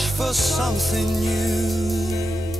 for something new.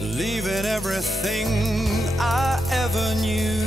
Leaving everything I ever knew.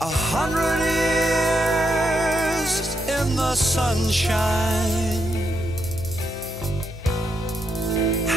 A hundred years in the sunshine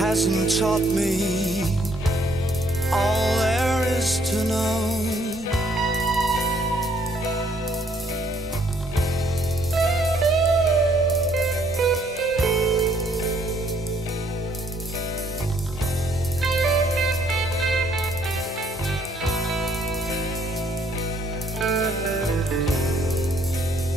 hasn't taught me all there is to know.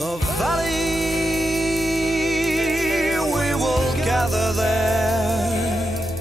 The valley we will gather there,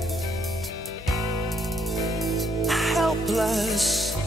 helpless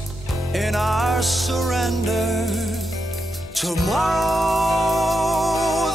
in our surrender. Tomorrow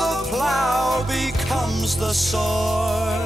the plow becomes the sword,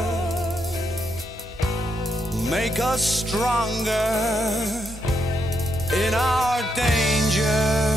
make us stronger in our danger.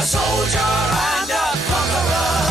a soldier and a conqueror,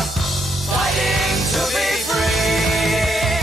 fighting to be free.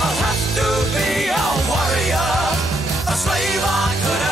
I'll have to be a warrior, a slave I could.